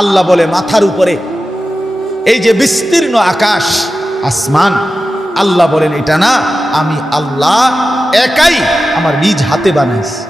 আল্লাহ বলে মাথার উপরে। এই যে বিস্তীর্ণ আকাশ, আসমান, আল্লাহ বলেন, এটা না, আমি আল্লাহ একাই আমার নিজ হাতে বানাইছি।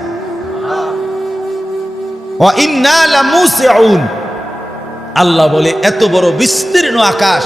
আল্লাহ বলে, এত বড় বিস্তীর্ণ আকাশ,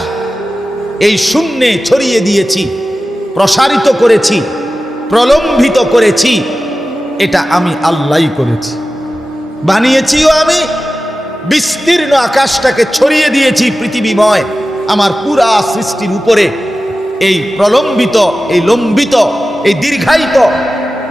এই শূন্যে ছড়িয়ে দিয়েছি, প্রসারিত করেছি প্রলম্বিত করেছি, এটা আমি আল্লাহই করেছি। বানিয়েছিও আমি বিস্তীর্ণ আকাশটাকে ছড়িয়ে দিয়েছি পৃথিবীময়। আমার পুরা সৃষ্টির উপরে। এই প্রলম্বিত, এই লম্বিত, এই দীর্ঘায়িত,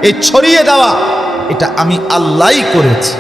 এই ছড়িয়ে দেওয়া, এটা আমি আল্লাহই করেছি।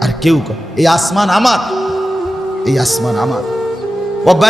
আর কেউ এই আসমান আমার, এই আসমান আমার। ও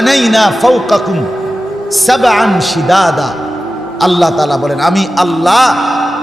সাবআন শিদাদা। আল্লাহ তাআলা বলেন, আমি আল্লাহ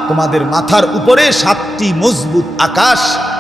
তোমাদের মাথার উপরে সাতটি মজবুত আকাশ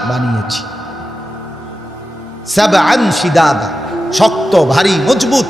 বানিয়েছি। শিদাদা শক্ত, ভারী, মজবুত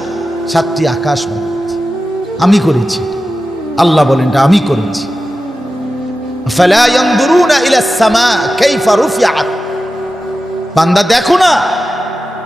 সাতটি আকাশ বানিয়েছি আমি করেছি। আল্লাহ বলেন, এটা আমি করেছি। বান্দা, দেখো না।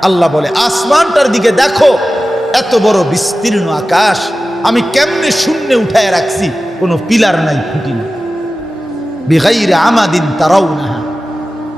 আল্লাহ বলে, আসমানটার দিকে দেখো। এত বড় বিস্তীর্ণ আকাশ, আমি কেমনে শূন্যে উঠায় রাখছি? কোনো পিলার নাই, খুঁটি নাই। আমাদিন তারাও না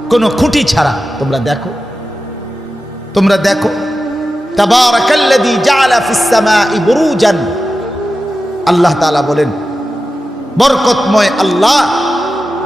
কোনো খুঁটি ছাড়া, তোমরা দেখো। তোমরা দেখো আল্লাহ তাআলা বলেন, বরকতময় আল্লাহ,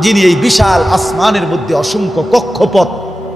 যিনি এই বিশাল আসমানের মধ্যে অসংখ্য কক্ষপথ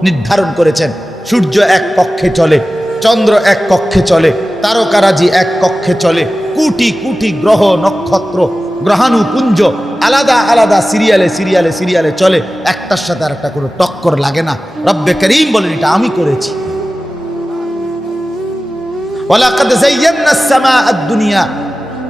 নির্ধারণ করেছেন। সূর্য এক কক্ষে চলে, চন্দ্র এক কক্ষে চলে, তারকারাজি এক কক্ষে চলে, কুটি কুটি গ্রহ, নক্ষত্র, গ্রহাণুপুঞ্জ, আলাদা আলাদা সিরিয়ালে সিরিয়ালে সিরিয়ালে চলে, একটার সাথে আর একটা কোনো টক্কর লাগে না। রব্বে করিম বলেন, এটা আমি করেছি। ওয়ালাকাদ যায়্যানা আস-সামাআ আদ-দুনিয়া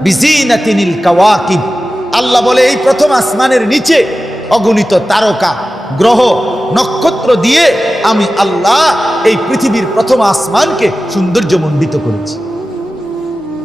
বিজিনাতিনিল কাওয়াকিব। আল্লাহ বলে, এই প্রথম আসমানের নিচে অগণিত তারকা, গ্রহ, নক্ষত্র দিয়ে আমি আল্লাহ এই পৃথিবীর প্রথম আসমানকে সৌন্দর্যমণ্ডিত করেছি।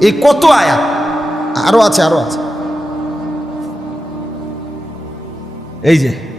এই কত আয়া আরও আছে আরও আছে। এই যে।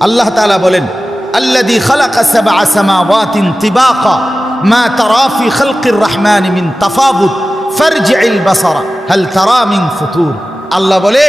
আল্লাহ তালা বলেন আল্লাযী খালাকা সাবআ সামাওয়াতিন তিবাকা, মা তারা ফি খালকির রহমানি মিন তাফাবুত ফারজি'ল বাসারা, হাল তারা মিন ফুতুর। আল্লাহ বলে,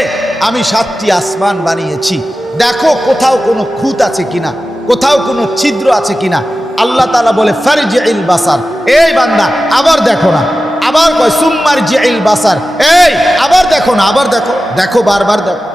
আমি সাতটি আসমান বানিয়েছি। দেখো কোথাও কোনো খুঁত আছে কিনা, কোথাও কোনো ছিদ্র আছে কিনা। আল্লাহ তাআলা বলে ফারজি'ল বাসার। এই বান্দা, আবার দেখো না। আবার কয় সুম্মার জি'ল বাসার। এই, আবার দেখো না, আবার দেখো। দেখো বারবার দেখো।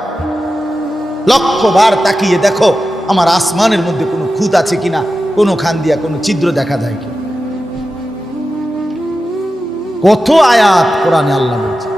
লক্ষ বার তাকিয়ে দেখো। আমার আসমানের মধ্যে কোনো খুঁত আছে কিনা, কোনো খান দিয়া কোনো ছিদ্র দেখা যায় কি কত আয়াত কোরআনে আল্লাহ বলছে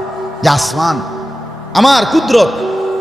যে আসমান, আমার কুদরত,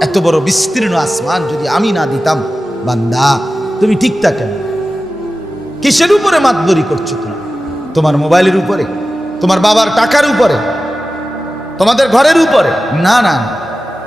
এত বড় বিস্তীর্ণ আসমান যদি আমি না দিতাম, বান্দা, তুমি ঠিকঠাক কেন? কিসের উপরে মাতবরি করছ তুমি? তোমার মোবাইলের উপরে? তোমার বাবার টাকার উপরে? তোমাদের ঘরের উপরে? না না।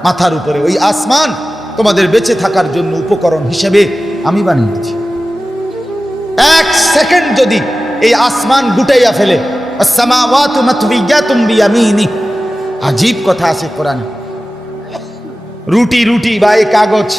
মাথার উপরে, ওই আসমান তোমাদের বেঁচে থাকার জন্য উপকরণ হিসেবে আমি বানিয়েছি। এক সেকেন্ড যদি এই আসমান গুটাইয়া ফেলে আজীব কথা আছে কোরআনে। রুটি রুটি বা এই কাগজ,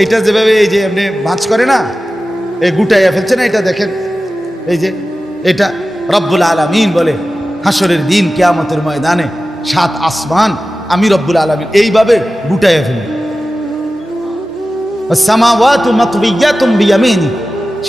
এইটা যেভাবে এই যে আপনি ভাঁজ করে না, এই গুটাইয়া ফেলছে না, এটা দেখেন, এই যে এটা রব্বুল আলামিন বলে হাসরের দিন কেয়ামতের ময়দানে সাত আসমান আমি রব্বুল আলামিন এইভাবে গুটাইয়া ফেলি।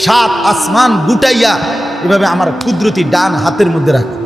সাত আসমান গুটাইয়া এভাবে আমার কুদরতি ডান হাতের মধ্যে রাখে।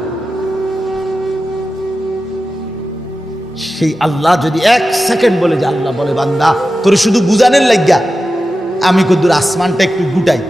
সেই আল্লাহ যদি এক সেকেন্ড বলে যে আল্লাহ বলে, বান্দা, তোর শুধু বুঝানের লাগিয়া আমি কদ্দুর আসমানটা একটু গুটাই,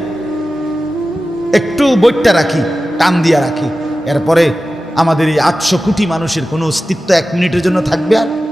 একটু বইটা রাখি, টান দিয়া রাখি। এরপরে আমাদের এই আটশো কোটি মানুষের কোনো অস্তিত্ব এক মিনিটের জন্য থাকবে আর?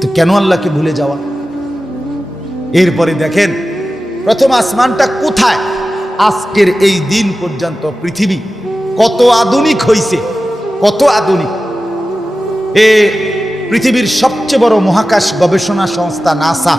তো কেন আল্লাহকে ভুলে যাওয়া? এরপরে দেখেন, প্রথম আসমানটা কোথায়? আজকের এই দিন পর্যন্ত পৃথিবী কত আধুনিক হইছে, কত আধুনিক। এ পৃথিবীর সবচেয়ে বড় মহাকাশ গবেষণা সংস্থা নাসা,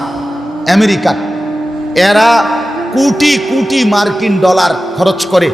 আমেরিকার। এরা কোটি কোটি মার্কিন ডলার খরচ করে।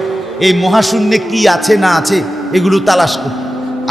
এই মহাশূন্যে কি আছে না আছে এগুলো তালাশ করে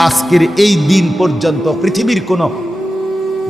আজকের এই দিন পর্যন্ত পৃথিবীর কোনো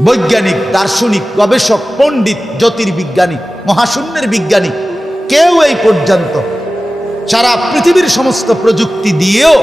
বৈজ্ঞানিক, দার্শনিক, গবেষক, পণ্ডিত, জ্যোতির্বিজ্ঞানী, মহাশূন্যের বিজ্ঞানী, কেউ এই পর্যন্ত সারা পৃথিবীর সমস্ত প্রযুক্তি দিয়েও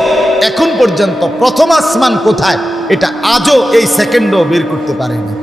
এখন পর্যন্ত প্রথম আসমান কোথায়, এটা আজও এই সেকেন্ডও বের করতে পারেনি।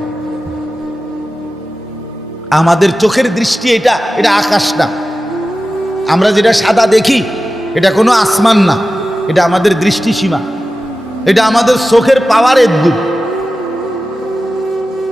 আমাদের চোখের দৃষ্টি এটা এটা আকাশ না। আমরা যেটা সাদা দেখি, এটা কোনো আসমান না। এটা আমাদের দৃষ্টিসীমা। এটা আমাদের চোখের পাওয়ারের দূর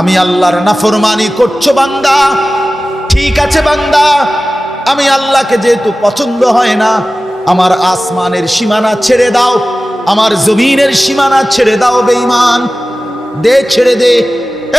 আমি আল্লাহর নাফরমানি করছ বান্দা। ঠিক আছে বান্দা। আমি আল্লাহকে যেহেতু পছন্দ হয় না, আমার আসমানের সীমানা ছেড়ে দাও, আমার জমিনের সীমানা ছেড়ে দাও বেঈমান। দে, ছেড়ে দে।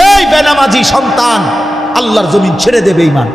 এই বেনামাজি সন্তান, আল্লাহর জমিন ছেড়ে দে বেঈমান।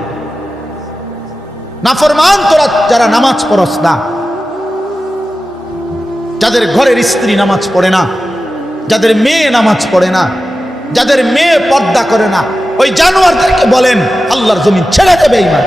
নাফরমান তোরা যারা নামাজ পড়স না, যাদের ঘরের স্ত্রী নামাজ পড়ে না, যাদের মেয়ে নামাজ পড়ে না যাদের মেয়ে পর্দা করে না, ওই জানোয়ারদেরকে বলেন, আল্লাহর জমিন ছেড়ে দেবে ইমান।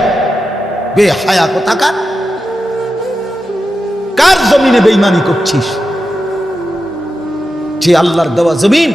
বে হায়া কোথাকার কার জমিনে বেইমানি করছিস? যে আল্লাহর দেওয়া জমিন,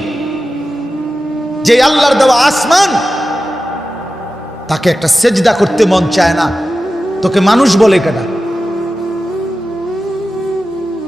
যে আল্লাহর দেওয়া আসমান, তাকে একটা সেজদা করতে মন চায় না। তোকে মানুষ বলে কেনা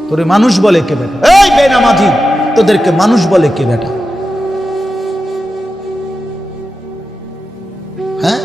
তোরে মানুষ বলে কে বেটা? এই বেনামাজি, তোদেরকে মানুষ বলে কে বেটা? হ্যাঁ?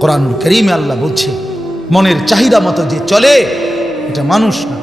কোরআন করিমে আল্লাহ বলছে, মনের চাহিদা মতো যে চলে, এটা মানুষ না।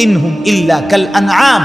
ইনহুম ইল্লা কাল আনআম।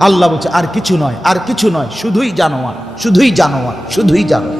আল্লাহ বলছে, আর কিছু নয়, আর কিছু নয়, শুধুই জানোয়ার শুধুই জানোয়ার, শুধুই জানো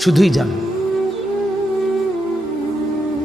শুধুই জানো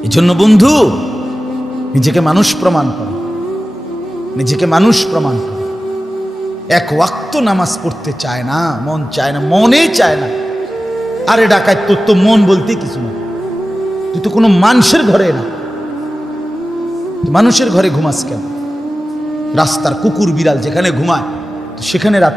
এই জন্য বন্ধু, নিজেকে মানুষ প্রমাণ করো। নিজেকে মানুষ প্রমাণ করো। এক ওয়াক্ত নামাজ পড়তে চায় না, মন চায় না, মনেই চায় না। আরে ডাকায় তোর তো মন বলতে কিছু না। তুই তো কোনো মানুষের ঘরে না। মানুষের ঘরে ঘুমাস কেন? রাস্তার কুকুর বিড়াল যেখানে ঘুমায়, তো সেখানে রাত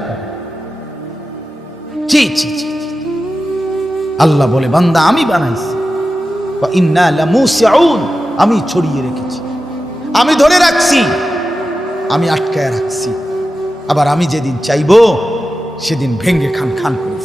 ছি। আল্লাহ বলে, বান্দা, আমি বানাইছি। বা ইন্না আমি ছড়িয়ে রেখেছি। আমি ধরে রাখছি, আমি আটকায় রাখছি। আবার আমি যেদিন চাইব, সেদিন ভেঙ্গে খান খান করে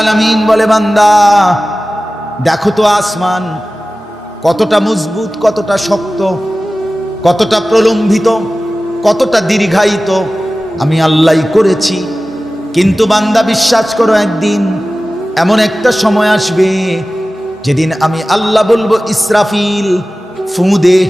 আলামিন বলে, বান্দা, দেখো তো আসমান কতটা মজবুত, কতটা শক্ত, কতটা প্রলম্বিত কতটা দীর্ঘায়িত। আমি আল্লাহ করেছি, কিন্তু বান্দা, বিশ্বাস করো একদিন এমন একটা সময় আসবে যেদিন আমি আল্লাহ বলব, ইসরাফিল ফুঁদে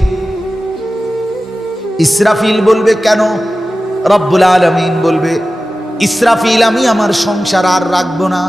ইসরাফিল বলবে, কেন? রব্বুল আলমিন বলবে, ইসরাফিল, আমি আমার সংসার আর রাখব না।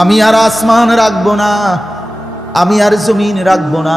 আমি আর আসমান রাখব না। আমি আর জমিন রাখব না।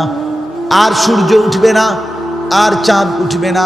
আর সূর্য উঠবে না, আর চাঁদ উঠবে না।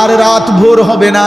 আর রাত ভোর হবে না,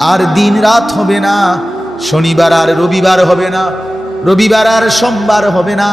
আর দিন রাত হবে না। শনিবার আর রবিবার হবে না, রবিবার আর সোমবার হবে না,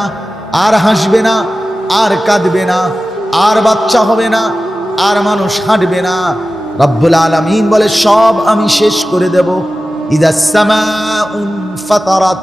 আর হাসবে না, আর কাঁদবে না, আর বাচ্চা হবে না, আর মানুষ হাঁটবে না। রব্বুল আলামিন বলে, সব আমি শেষ করে দেব। ফাতারাত।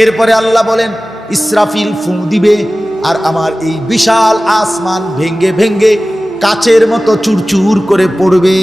এরপরে আল্লাহ বলেন, ইসরাফিল ফুঁ দিবে, আর আমার এই বিশাল আসমান ভেঙ্গে ভেঙ্গে কাচের মতো চুরচুর করে পড়বে।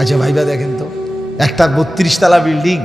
আচ্ছা ভাইবা দেখেন তো। একটা বত্রিশ তালা বিল্ডিং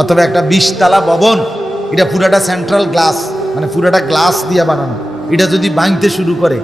অথবা একটা বিশ তালা ভবন, এটা পুরাটা সেন্ট্রাল গ্লাস মানে পুরাটা গ্লাস দিয়ে বানানো। এটা যদি ভাঙতে শুরু করে,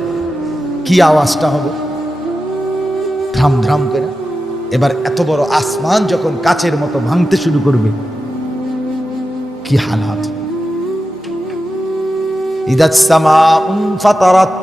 কি আওয়াজটা হবে? ধ্রাম ধ্রাম করে। এবার এত বড় আসমান যখন কাচের মতো ভাঙতে শুরু করবে, কি হালাত। ইদাস সামাউন ফাতারাত,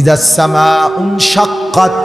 ইদাস সামাউন শাক্কাত।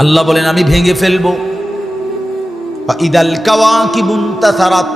আল্লাহ বলেন, আমি ভেঙে ফেলব। ইদাল কাওয়াকিবুন তাসারাত,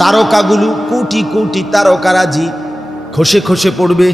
তারকাগুলো কোটি কোটি তারকারাজি খসে খসে পড়বে।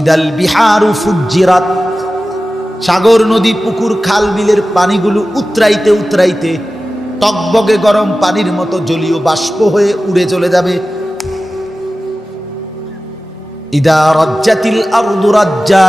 ইদাল বিহারু ফুজিরাত সাগর নদী পুকুর খাল বিলের পানিগুলো উতরাইতে উতরাইতে টকবগে গরম পানির মতো জলীয় বাষ্প হয়ে উড়ে চলে যাবে। ইদা রজ্জাতিল আরদু রাজ্জা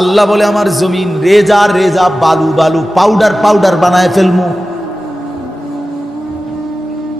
আল্লাহ বলে, আমার জমিন রেজা রেজা, বালু বালু, পাউডার পাউডার বানায় ফেলমু।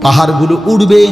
পাহাড়গুলো উড়বে,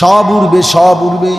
সব উড়বে সব উড়বে।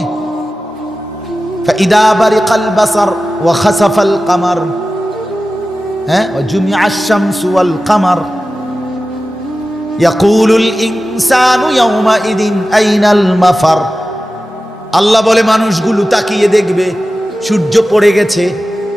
কামার হ্যাঁ সুয়াল কামার। আল্লাহ বলে, মানুষগুলো তাকিয়ে দেখবে সূর্য পড়ে গেছে,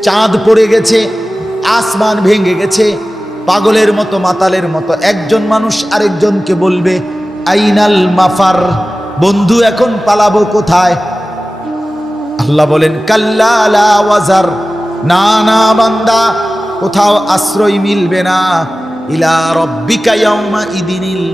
চাঁদ পড়ে গেছে, আসমান ভেঙে গেছে, পাগলের মতো, মাতালের মতো। একজন মানুষ আরেকজনকে বলবে, আইনাল মাফার, বন্ধু এখন পালাবো কোথায়? আল্লাহ বলেন, কাল্লা লা ওয়াজার, না না, বান্দা, কোথাও আশ্রয় মিলবে না। ইলা রব্বিকা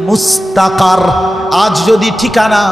মুস্তাকার, আজ যদি ঠিকানা,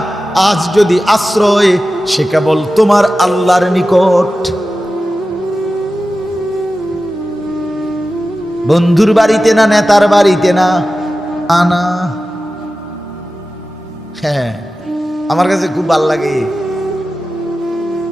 আজ যদি আশ্রয় সে কেবল তোমার আল্লাহর নিকট। বন্ধুর বাড়িতে না, নেতার বাড়িতে না? আনা। হ্যাঁ আমার কাছে খুব ভালো লাগে।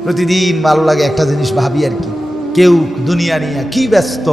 প্রতিদিন ভালো লাগে একটা জিনিস ভাবি আর কি। কেউ দুনিয়া নিয়ে কি ব্যস্ত?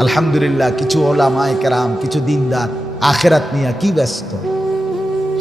আলহামদুলিল্লাহ, কিছু ওলামায় কেরাম, কিছু দিনদার, আখেরাত নিয়ে কি ব্যস্ত?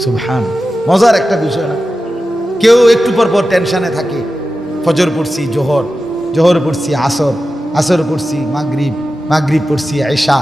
সুবহান, মজার একটা বিষয় না? কেউ একটু পর পর টেনশনে থাকে। ফজর পড়ছি জোহর জোহর পড়ছি আসর আসর পড়ছি মাগরিব মাগরিব পড়ছি এশা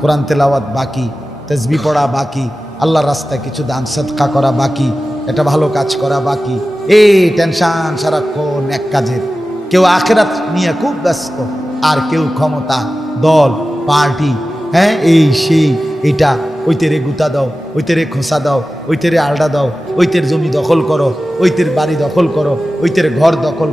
কোরআন তেলাওয়াত বাকি তসবি পড়া বাকি, আল্লাহর রাস্তায় কিছু দান সৎকা করা বাকি, এটা ভালো কাজ করা বাকি। এই টেনশান সারাক্ষণ এক কাজের। কেউ আখেরাত নিয়ে খুব ব্যস্ত, আর কেউ ক্ষমতা, দল, পার্টি হ্যাঁ এই, সেই, এটা। ওইতেরে গুতা দাও, ওইতেরে খোসা দাও, ওইতেরে আলডা দাও, ওইতের জমি দখল করো, ওইতের বাড়ি দখল করো, ওইতের ঘর দখল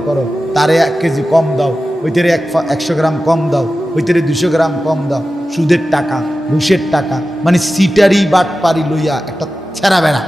করো। তারে এক কেজি কম দাও, ওইতেরে এক একশো গ্রাম কম দাও, ওইতেরে দুশো গ্রাম কম দাও। সুদের টাকা, ঘুষের টাকা মানে সিটারি বাট পারি লইয়া একটা ছেঁড়া বেড়া।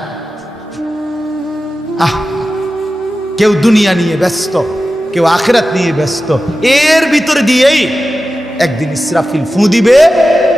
আহ! কেউ দুনিয়া নিয়ে ব্যস্ত, কেউ আখেরাত নিয়ে ব্যস্ত, এর ভিতরে দিয়েই একদিন ইসরাফিল ফু দিবে,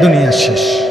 দুনিয়া শেষ।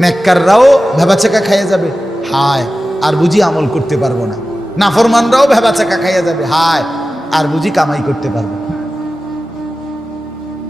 নেককাররাও ভেবাচেকা খাইয়া যাবে। হায়, আর বুঝি আমল করতে পারব না। নাফরমানরাও ভেবাচেকা খাইয়া যাবে। হায়, আর বুঝি কামাই করতে পারব না।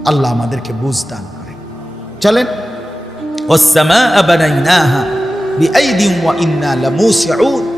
আল্লাহ আমাদেরকে বুঝ দান করে চলেন।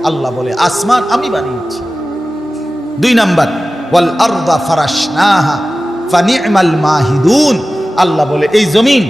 আল্লাহ বলে, আসমান আমি বানিয়েছি। দুই নাম্বার, ওয়াল আরদা ফারাশনাহা ফানি মাহিদুন। আল্লাহ বলে, এই জমিন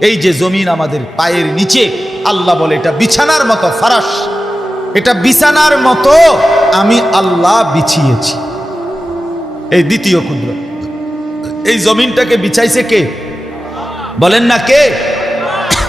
এই যে জমিন আমাদের পায়ের নিচে, আল্লাহ বলে এটা বিছানার মতো ফারাস এটা বিছানার মতো, আমি আল্লাহ বিছিয়েছি। এই দ্বিতীয় ক্ষুদ্র। এই জমিনটাকে বিছাইছে কে? বলেন না কে?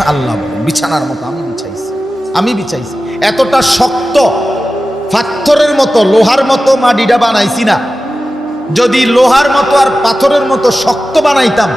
আল্লাহ বলেন, বিছানার মতো, আমি বিছাইছি। আমি বিছাইছি। এতটা শক্ত, পাথরের মতো, লোহার মতো মাটিটা বানাইছি না। যদি লোহার মতো আর পাথরের মতো শক্ত বানাইতাম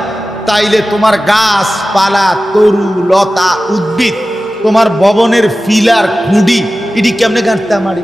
তাইলে তোমার গাছ, পালা, তরু, লতা, উদ্ভিদ, তোমার ভবনের ফিলার খুঁড়ি, এটি কেমনে গাঁটতাম আরে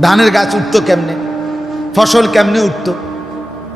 ধানের গাছ উঠতো কেমনে? ফসল কেমনে উঠতো?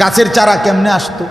গাছের চারা কেমনে আসতো?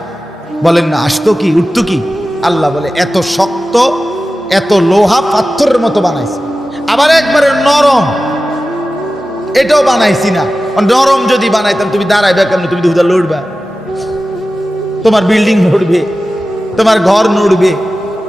বলেন না, আসতো কি, উঠতো কি? আল্লাহ বলে, এত শক্ত, এত লোহা পাথরের মতো বানাইছে। আবার একবারে নরম, এটাও বানাইছি না। নরম যদি বানাইতাম, তুমি দাঁড়াইবে কেমন? তুমি দুধা লড়বা। তোমার বিল্ডিং নড়বে, তোমার ঘর নড়বে,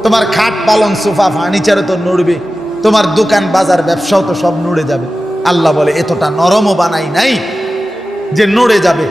তোমার খাট পালং, সোফা, ফার্নিচারও তো নড়বে, তোমার দোকান, বাজার, ব্যবসাও তো সব নড়ে যাবে। আল্লাহ বলে, এতটা নরমও বানাই নাই যে নড়ে যাবে,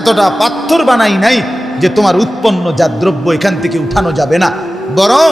এতটা পাথর বানাই নাই যে তোমার উৎপন্ন যা দ্রব্য এখান থেকে উঠানো যাবে না। বরং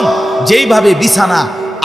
যেইভাবে বিছানা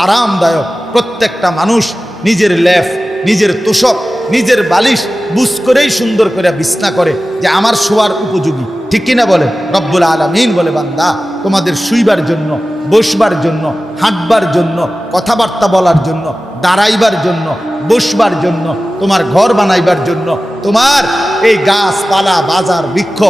আরামদায়ক, প্রত্যেকটা মানুষ নিজের লেফ, নিজের তোষক, নিজের বালিশ বুঝ করেই সুন্দর করে বিছনা করে যে আমার শোয়ার উপযোগী। ঠিক কিনা বলে? রব্বুল আলমিন বলে, বান্দা, তোমাদের শুইবার জন্য, বসবার জন্য, হাঁটবার জন্য, কথাবার্তা বলার জন্য, দাঁড়াইবার জন্য, বসবার জন্য, তোমার ঘর বানাইবার জন্য, তোমার এই গাছপালা, বাজার, বৃক্ষ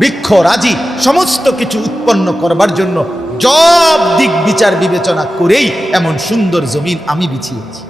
বৃক্ষ, রাজি, সমস্ত কিছু উৎপন্ন করবার জন্য সব দিক বিচার বিবেচনা করেই এমন সুন্দর জমিন আমি বিছিয়েছি।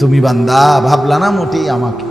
তুমি বান্দা ভাবলা না মোটেই আমাকে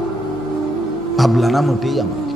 ভাবলা না মোটেই আমাকে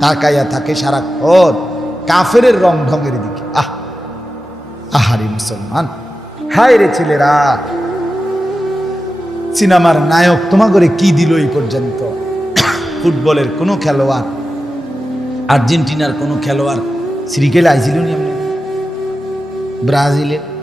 তাকাইয়া থাকে সারাক্ষণ কাফের রং ঢঙের দিকে। আহ, আহারি মুসলমান। হায় রে ছেলেরা। সিনেমার নায়ক তোমা করে কি দিল এই পর্যন্ত? ফুটবলের কোনো খেলোয়াড়, আর্জেন্টিনার কোনো খেলোয়াড় শ্রীকেল আইছিল ব্রাজিলের?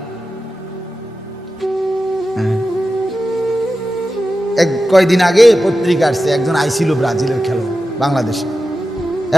কয়দিন আগে পত্রিকা আসছে, একজন আইছিল ব্রাজিলের খেলোয়াড়, বাংলাদেশে।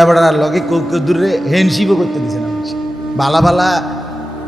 এবার আর লগে দূরে হ্যান্ডশিপও করতে দিছে না। ভালা ভালা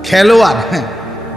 খেলোয়াড় হ্যাঁ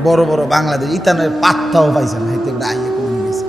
বড় বড় বাংলাদেশ, ইতানের পাত্তাও পাইছে না এবার আইয়ে কমে গেছে।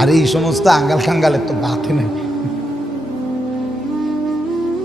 আর এই সমস্ত আঙ্গাল খাঙ্গালের তো বাতে নাই।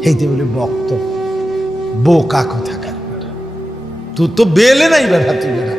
এইতে বলে বক্ত, বোকা কোথাকার তুই তো বেলে নাই বেড়া, তুই বেড়া।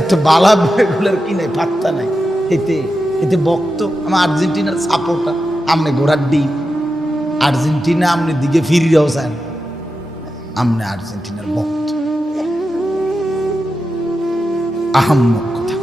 এত বালা বেগুলার কি নাই, পাত্তা নাই। এতে এতে বক্ত, আমার আর্জেন্টিনার সাপোর্টার আমনে ঘোড়ার ডিম। আর্জেন্টিনা আমনে দিকে ফিরিয়াও চান আমনে আর্জেন্টিনার ভক্ত আহাম্মক কথা।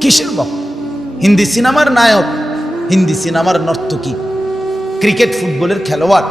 কিসের ভক্ত হিন্দি সিনেমার নায়ক। হিন্দি সিনেমার নর্তকী। ক্রিকেট ফুটবলের খেলোয়াড়।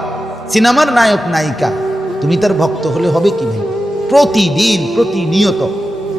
সিনেমার নায়ক, নায়িকা। তুমি তার ভক্ত হলে হবে কি ভাই? প্রতিদিন প্রতিনিয়ত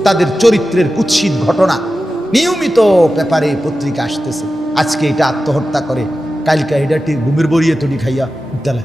তাদের চরিত্রের কুৎসিত ঘটনা। নিয়মিত পেপারে পত্রিকা আসতেছে। আজকে এটা আত্মহত্যা করে। কালকা এটা ঘুমের বড়িয়ে তৈরি খাইয়া উঠতালা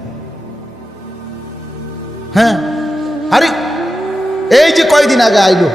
হ্যাঁ? আরে, এই যে কয়দিন আগে আইলো,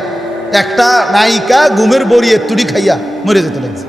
একটা নায়িকা ঘুমের বড়িয়ে তুড়ি খাইয়া মরে যেতে লাগছে।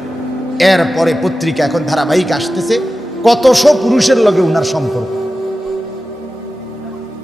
এরপরে পত্রিকা এখন ধারাবাহিক আসতেছে। কত কতশো পুরুষের লগে উনার সম্পর্ক।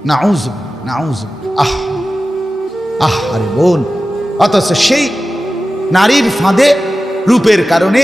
নাউজ নাউজ আহ আহ, আরে বোন। অথচ সেই নারীর ফাঁদে রূপের কারণে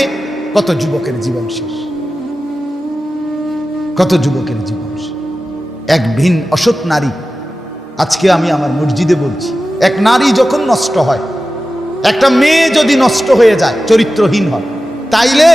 কত যুবকের জীবন শেষ। কত যুবকের জীবন এক ভিন অসৎ নারী, আজকে আমি আমার মসজিদে বলছি, এক নারী যখন নষ্ট হয়, একটা মেয়ে যদি নষ্ট হয়ে যায়, চরিত্রহীন হয়, তাইলে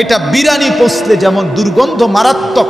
এটা বিরানি পচলে যেমন দুর্গন্ধ মারাত্মক।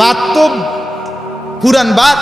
বাদ তো পুরান বাদ,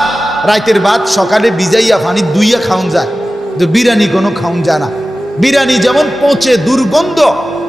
রাইতের বাদ, সকালে বিজাইয়া পানি দুইয়া খাওন যায় তো বিরানি কোনো খাওন যায় না। বিরানি যেমন পচে দুর্গন্ধ,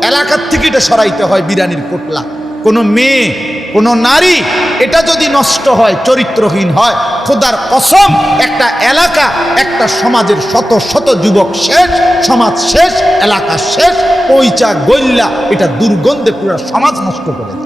এলাকার থেকে এটা সরাইতে হয় বিরানির পোটলা কোনো মেয়ে, কোনো নারী, এটা যদি নষ্ট হয়, চরিত্রহীন হয়, খোদার কসম, একটা এলাকা, একটা সমাজের শত শত যুবক শেষ, সমাজ শেষ, এলাকা শেষ পৈচা গল্লা এটা দুর্গন্ধে পুরো সমাজ নষ্ট করে দেয়।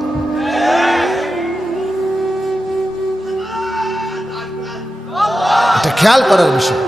এটা খেয়াল করার বিষয়।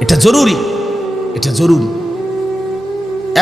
এটা জরুরি। এটা জরুরি।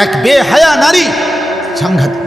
এক বেহায়া নারী সাংঘাতিক।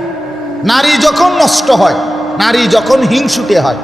নারী যখন নষ্ট হয়, নারী যখন হিংসুটে হয়,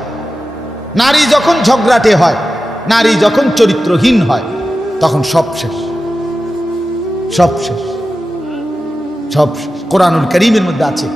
নারী যখন ঝগড়াটে হয়, নারী যখন চরিত্রহীন হয়, তখন সব শেষ। সব শেষ। সব কোরআনুল করিমের মধ্যে আছে,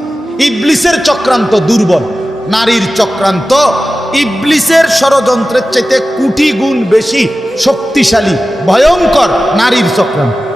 ইবলিসের চক্রান্ত দুর্বল। নারীর চক্রান্ত ইবলিসের ষড়যন্ত্রের চাইতে কুটি গুণ বেশি শক্তিশালী, ভয়ঙ্কর নারীর চক্রান্ত।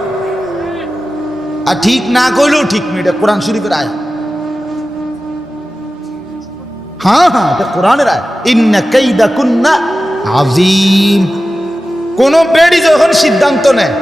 আর ঠিক না করলেও ঠিক নেই এটা কোরআন শরীফের আয় হ্যাঁ হ্যাঁ এটা কোরআনের আয় ইন্না কাইদা কুন্না আজিম কোন বেড়ি যখন সিদ্ধান্ত নেয়,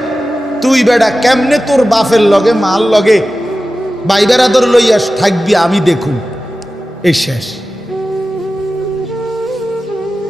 তুই বেড়া কেমনে তোর বাপের লগে মাল লগে বাইবের আদর লইয়া থাকবি আমি দেখুন। এই শেষ।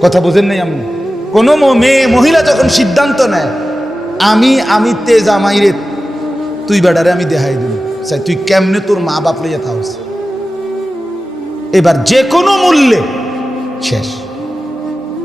কথা বোঝেন নাই আপনি? কোন মেয়ে, মহিলা যখন সিদ্ধান্ত নেয়, আমি আমি তে জামাই রে তুই বেড়ারে আমি দেখাই দিই সাই তুই কেমনে তোর মা বাপ লইয়া থাকস? এবার যে কোনো মূল্যে শেষ।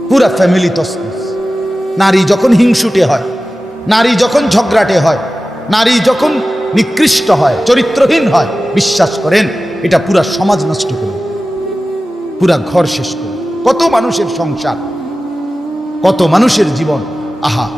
পুরা ফ্যামিলি তসনস। নারী যখন হিংসুটে হয়, নারী যখন ঝগড়াটে হয়, নারী যখন নিকৃষ্ট হয়, চরিত্রহীন হয়, বিশ্বাস করেন, এটা পুরা সমাজ নষ্ট করে পুরা ঘর শেষ করে কত মানুষের সংসার, কত মানুষের জীবন, আহা,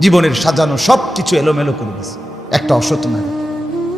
জীবনের সাজানো সব কিছু এলোমেলো করে দিছে। একটা অসৎ নারী।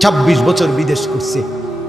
ছাব্বিশ বছর বিদেশ করছে,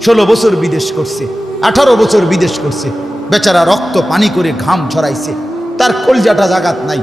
ষোলো বছর বিদেশ করছে, আঠারো বছর বিদেশ করছে, বেচারা রক্ত, পানি করে ঘাম ঝরাইছে তার কলজাটা জাগাত নাই,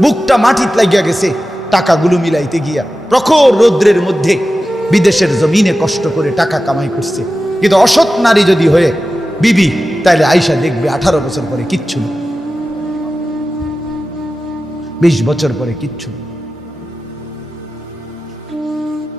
বুকটা মাটিত লাগিয়া গেছে, টাকাগুলো মিলাইতে গিয়া প্রখর রৌদ্রের মধ্যে বিদেশের জমিনে কষ্ট করে টাকা কামাই করছে। কিন্তু অসৎ নারী যদি হয়ে, বিবি, তাইলে আয়সা দেখবে আঠারো বছর পরে কিচ্ছু না। বিশ বছর পরে কিচ্ছু না।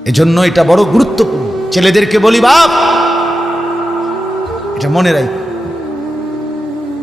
এজন্য এটা বড় গুরুত্বপূর্ণ। ছেলেদেরকে বলি, বাপ, এটা মনে রাখ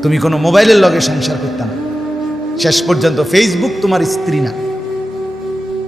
তুমি কোনো মোবাইলের লগে সংসার করতে না। শেষ পর্যন্ত ফেসবুক তোমার স্ত্রী না।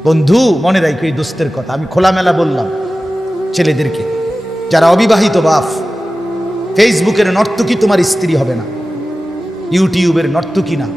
বন্ধু, মনে রাখো এই দোস্তের কথা, আমি খোলামেলা বললাম ছেলেদেরকে, যারা অবিবাহিত বাপ ফেসবুকের নর্তকী তোমার স্ত্রী হবে না। ইউটিউবের নর্তকী না।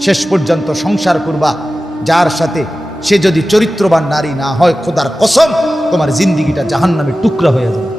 শেষ পর্যন্ত সংসার করবা, যার সাথে সে যদি চরিত্রবান নারী না হয়, খোদার কসম, তোমার জিন্দিগিটা জাহান্নামের টুকরা হয়ে যাবে।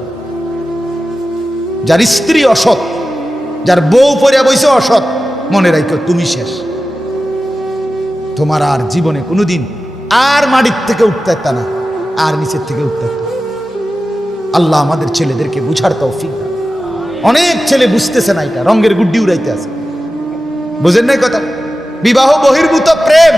যার স্ত্রী অসৎ, যার বউ পরিয়া বইছে অসৎ, মনে রাখো তুমি শেষ। তোমার আর জীবনে কোনোদিন আর মাটির থেকে উঠতে না, আর নিচের থেকে উঠতে আল্লাহ আমাদের ছেলেদেরকে বুঝার তৌফিক দান। অনেক ছেলে বুঝতেছে না এটা, রঙের গুড্ডি উড়াইতে আছে। বুঝেন নাই কথা? বিবাহ বহির্ভূত প্রেম।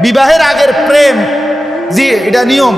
বিবাহের আগের প্রেম, জি, এটা নিয়ম,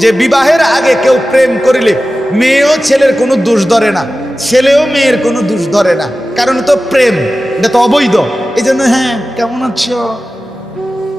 যে বিবাহের আগে কেউ প্রেম করিলে মেয়েও ছেলের কোনো দোষ ধরে না, ছেলেও মেয়ের কোনো দোষ ধরে না, কারণ তো প্রেম, এটা তো অবৈধ। এই জন্য হ্যাঁ কেমন আছো?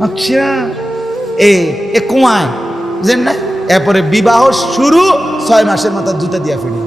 আচ্ছা। এ এ বুঝলেন না? এরপরে বিবাহ শুরু, ছয় মাসের মাথা জুতা দিয়া ফেলে।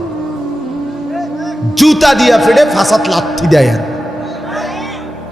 জুতা দিয়া ফেলে ফাঁসাত লাথি দেয়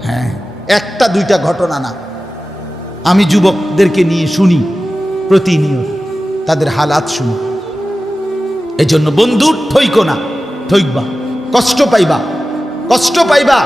হ্যাঁ একটা দুইটা ঘটনা না। আমি যুবকদেরকে নিয়ে শুনি, প্রতিনিয়ত তাদের হালাত শুনি। এই জন্য বন্ধু, ঠইকো না, ঠইকবা, কষ্ট পাইবা কষ্ট পাইবা,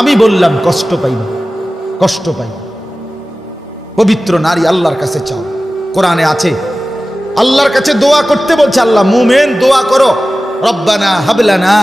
আমি বললাম কষ্ট পাইবা কষ্ট পাইবা। পবিত্র নারী আল্লাহর কাছে চাও, কোরআনে আছে, আল্লাহর কাছে দোয়া করতে বলছে আল্লাহ, মুমেন দোয়া করো, রব্বানা হাবলানা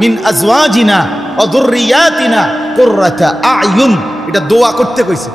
মিন আজওয়াজিনা অদুরিয়াতিনা কুররাতা আয়ুন এটা দোয়া করতে কইছে।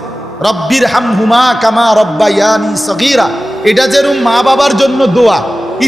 রব্বির হামহুমা কামা রব্বায়ানি সগিরা। এটা যেরকম মা বাবার জন্য দোয়া,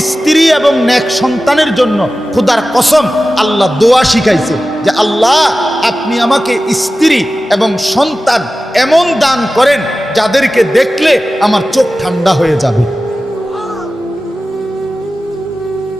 স্ত্রী এবং ন্যাক সন্তানের জন্য খোদার কসম আল্লাহ দোয়া শিখাইছে যে, আল্লাহ, আপনি আমাকে স্ত্রী এবং সন্তান এমন দান করেন যাদেরকে দেখলে আমার চোখ ঠান্ডা হয়ে যাবে।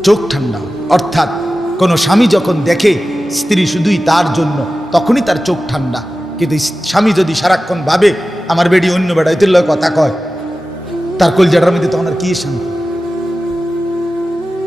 চোখ ঠান্ডা, অর্থাৎ কোনো স্বামী যখন দেখে স্ত্রী শুধুই তার জন্য, তখনই তার চোখ ঠান্ডা। কিন্তু স্বামী যদি সারাক্ষণ ভাবে আমার বেডি অন্য বেড়াইতে লয় কথা কয়, তার কলজাটার মধ্যে তখন আর কি শান্তি?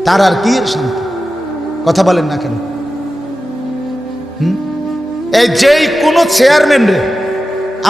তার আর কি শান্তি? কথা বলেন না কেন? এই যেই কোনো চেয়ারম্যান রে,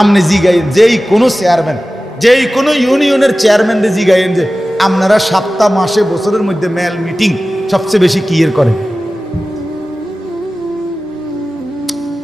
আমনে জিগাইন যেই কোনো চেয়ারম্যান যেই কোনো ইউনিয়নের চেয়ারম্যান রে জিগাইন যে, আপনারা সপ্তাহ, মাসে, বছরের মধ্যে মেল মিটিং সবচেয়ে বেশি কি এর করেন?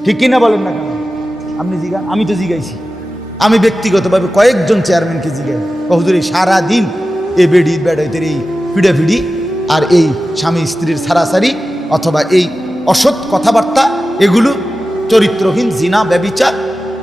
ঠিক কিনা বলেন না কেন? আপনি জিগান আমি তো জিগাইছি। আমি ব্যক্তিগতভাবে কয়েকজন চেয়ারম্যানকে জিগাই কহুদুর এই সারাদিন এ বেডি বেড়াইতে এই পিড়াপিড়ি আর এই স্বামী স্ত্রীর সারাসারি অথবা এই অসৎ কথাবার্তা, এগুলো চরিত্রহীন জিনা, ব্যবিচার,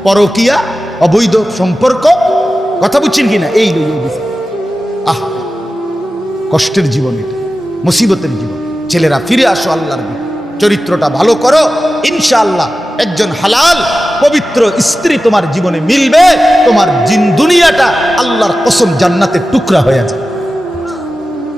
পরকিয়া, অবৈধ সম্পর্ক, কথা বুঝছেন কিনা এই লইয়া আহ, কষ্টের জীবন এটা, মুসিবতের জীবন। ছেলেরা, ফিরে আসো আল্লাহর চরিত্রটা ভালো করো। ইনশাআল্লাহ একজন হালাল পবিত্র স্ত্রী তোমার জীবনে মিলবে, তোমার জিন দুনিয়াটা আল্লাহর কসম জান্নাতের টুকরা হয়ে যাবে।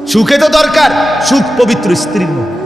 সুখে তো দরকার, সুখ পবিত্র স্ত্রীর মধ্যে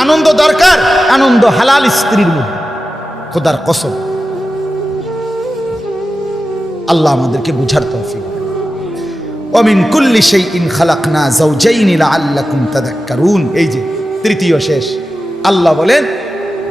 আনন্দ দরকার, আনন্দ হালাল স্ত্রীর মধ্যে খোদার কসম। আল্লাহ আমাদেরকে বুঝার তৌফিক। অমিন কুল্লি সেই ইন খালাকনা জাউজাইনি লাআল্লাকুম তাদাক্কারুন। এই যে, তৃতীয় শেষ। আল্লাহ বলেন,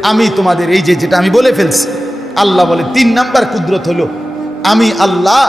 আমি তোমাদের এই যে, যেটা আমি বলে ফেলছি আল্লাহ বলে তিন নাম্বার কুদরত হলো, আমি আল্লাহ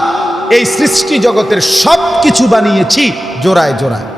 এই সৃষ্টি জগতের সব কিছু বানিয়েছি জোড়ায় জোড়ায়।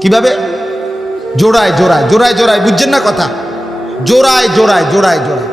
কীভাবে? জোড়ায় জোড়ায় জোড়ায় জোড়ায়, বুঝছেন না কথা? জোড়ায় জোড়ায় জোড়ায় জোড়ায়।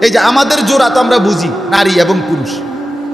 এই যে আমাদের জোড়া তো আমরা বুঝি, নারী এবং পুরুষ।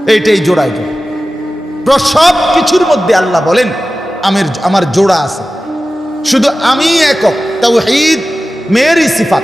এইটাই জোড়ায় জোড়ায়। সব কিছুর মধ্যে আল্লাহ বলেন, আমের আমার জোড়া আছে। শুধু আমি একক, তাওহীদ, মেয়েরই সিফাত।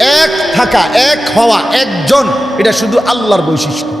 এক থাকা, এক হওয়া, একজন, এটা শুধু আল্লাহর বৈশিষ্ট্য।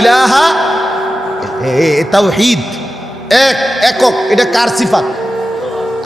ইলাহা তাওহীদ। এক, একক, এটা কার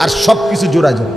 আর সব কিছু জোড়া জোড়া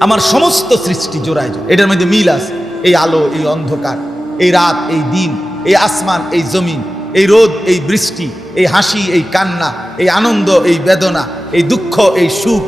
আমার সমস্ত সৃষ্টি জোড়ায় জোড়া এটার মধ্যে মিল আছে। এই আলো, এই অন্ধকার, এই রাত, এই দিন, এই আসমান, এই জমিন, এই রোদ, এই বৃষ্টি, এই হাসি, এই কান্না, এই আনন্দ, এই বেদনা, এই দুঃখ, এই সুখ,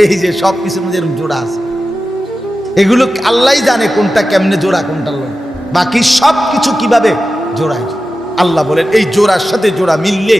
এই যে সব কিছুর মধ্যে জোড়া আছে। এগুলো আল্লাহ জানে কোনটা কেমনে জোড়া, কোনটা লয় বাকি সব কিছু কীভাবে জোড়ায়? আল্লাহ বলেন, এই জোড়ার সাথে জোড়া মিললে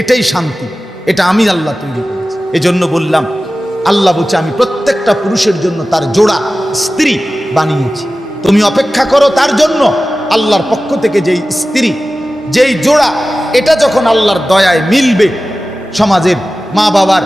এটাই শান্তি, এটা আমি আল্লাহ তৈরি করেছি। এজন্য বললাম, আল্লাহ বলছে, আমি প্রত্যেকটা পুরুষের জন্য তার জোড়া স্ত্রী বানিয়েছি। তুমি অপেক্ষা করো তার জন্য। আল্লাহর পক্ষ থেকে যেই স্ত্রী, যেই জোড়া, এটা যখন আল্লাহর দয়ায় মিলবে সমাজের মা বাবার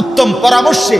উত্তম পরামর্শে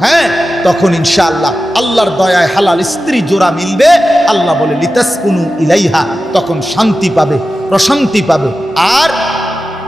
হ্যাঁ তখন ইনশাআল্লাহ আল্লাহর দয়ায় হালাল স্ত্রী জোড়া মিলবে। আল্লাহ বলে, লিতাসকুনু ইলাইহা তখন শান্তি পাবে, প্রশান্তি পাবে। আর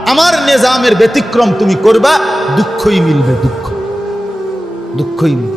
আমার নিজামের ব্যতিক্রম তুমি করবা, দুঃখই মিলবে দুঃখ। দুঃখই মিলবে।